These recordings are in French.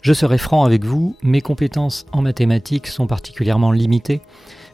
Je serai franc avec vous, mes compétences en mathématiques sont particulièrement limitées.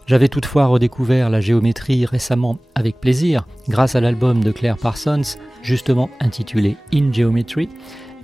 J'avais toutefois redécouvert la géométrie récemment avec plaisir grâce à l'album de Claire Parsons, justement intitulé In Geometry,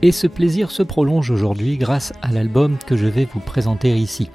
et ce plaisir se prolonge aujourd'hui grâce à l'album que je vais vous présenter ici.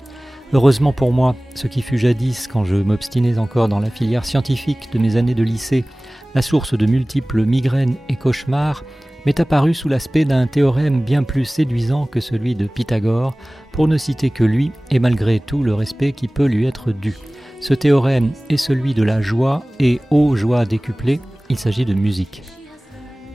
Heureusement pour moi, ce qui fut jadis, quand je m'obstinais encore dans la filière scientifique de mes années de lycée, la source de multiples migraines et cauchemars, m'est apparu sous l'aspect d'un théorème bien plus séduisant que celui de Pythagore, pour ne citer que lui, et malgré tout le respect qui peut lui être dû. Ce théorème est celui de la joie, et ô joie décuplée, il s'agit de musique.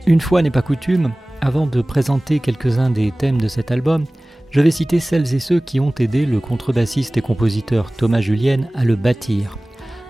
Une fois n'est pas coutume, avant de présenter quelques-uns des thèmes de cet album, je vais citer celles et ceux qui ont aidé le contrebassiste et compositeur Thomas Julien à le bâtir.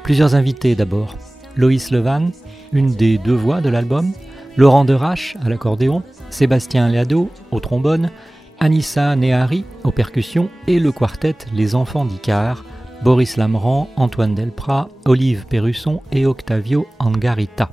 Plusieurs invités d'abord. Loïs Levan, une des deux voix de l'album, Laurent Derache à l'accordéon, Sébastien Leado au trombone, Anissa Nehari aux percussions et le quartet Les Enfants d'Icar, Boris Lamran, Antoine Delprat, Olive Perrusson et Octavio Angarita.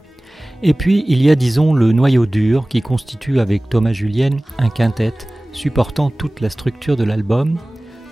Et puis il y a disons le noyau dur qui constitue avec Thomas Julien un quintet supportant toute la structure de l'album,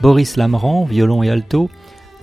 Boris Lamran, violon et alto,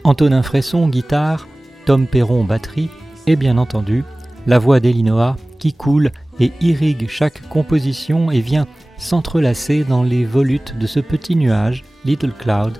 Antonin Fresson, guitare, Tom Perron, batterie, et bien entendu, la voix d'Elinoa qui coule et irrigue chaque composition et vient s'entrelacer dans les volutes de ce petit nuage, Little Cloud,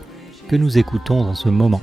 que nous écoutons en ce moment.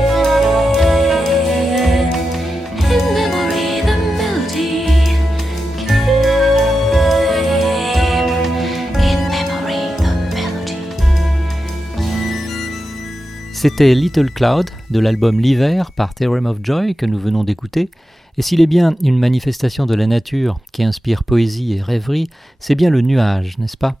C'était Little Cloud de l'album L'hiver par Theorem of Joy que nous venons d'écouter. Et s'il est bien une manifestation de la nature qui inspire poésie et rêverie, c'est bien le nuage, n'est-ce pas?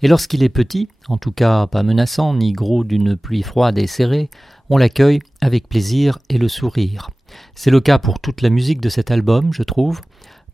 Et lorsqu'il est petit, en tout cas pas menaçant ni gros d'une pluie froide et serrée, on l'accueille avec plaisir et le sourire. C'est le cas pour toute la musique de cet album, je trouve.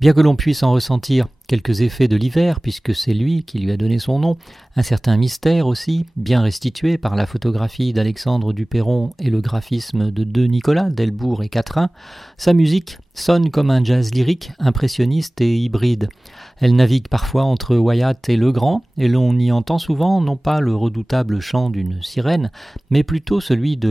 Bien que l'on puisse en ressentir quelques effets de l'hiver, puisque c'est lui qui lui a donné son nom, un certain mystère aussi, bien restitué par la photographie d'Alexandre Duperron et le graphisme de deux Nicolas, Delbourg et Quatrain, sa musique sonne comme un jazz lyrique, impressionniste et hybride. Elle navigue parfois entre Wyatt et Legrand, et l'on y entend souvent non pas le redoutable chant d'une sirène, mais plutôt celui de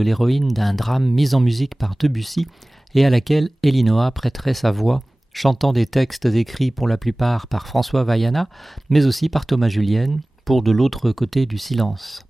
l'héroïne d'un drame mis en musique par Debussy, et à laquelle Elinoa prêterait sa voix chantant des textes écrits pour la plupart par François Vaiana, mais aussi par Thomas Julienne, pour de l'autre côté du silence.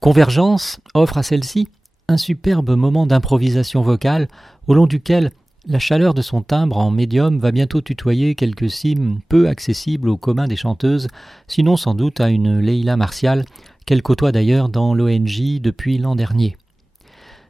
Convergence offre à celle-ci un superbe moment d'improvisation vocale au long duquel la chaleur de son timbre en médium va bientôt tutoyer quelques cimes peu accessibles au commun des chanteuses, sinon sans doute à une Leila Martial, qu'elle côtoie d'ailleurs dans l'ONG depuis l'an dernier.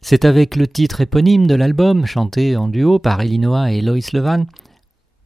C'est avec le titre éponyme de l'album, chanté en duo par Elinoa et Lois Levan,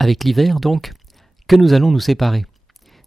avec l'hiver donc, que nous allons nous séparer.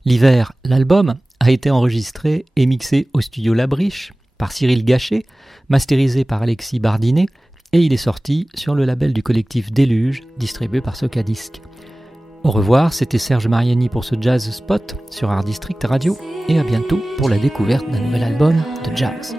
L'hiver, l'album, a été enregistré et mixé au studio Labriche par Cyril Gachet, masterisé par Alexis Bardinet, et il est sorti sur le label du collectif Déluge, distribué par Socadisc. Au revoir, c'était Serge Mariani pour ce Jazz Spot sur Art District Radio, et à bientôt pour la découverte d'un nouvel album de jazz.